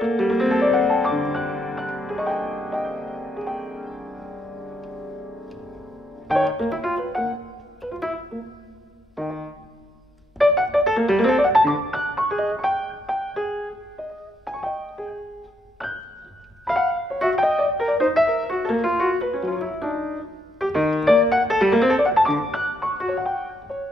thank